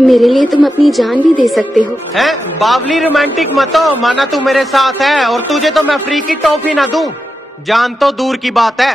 मेरे लिए तुम अपनी जान भी दे सकते हो। है? बावली रोमांटिक मत हो। माना तू मेरे साथ है और तुझे तो मैं फ्री की टॉफी ना दूँ। जान तो दूर की बात है।